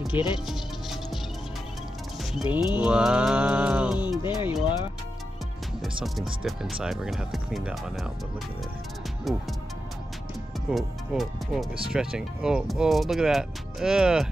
You get it? Dang. Wow. There you are. There's something stiff inside. We're gonna have to clean that one out, but look at it. Ooh. Oh, oh, oh, it's stretching. Oh, oh, look at that. Ugh.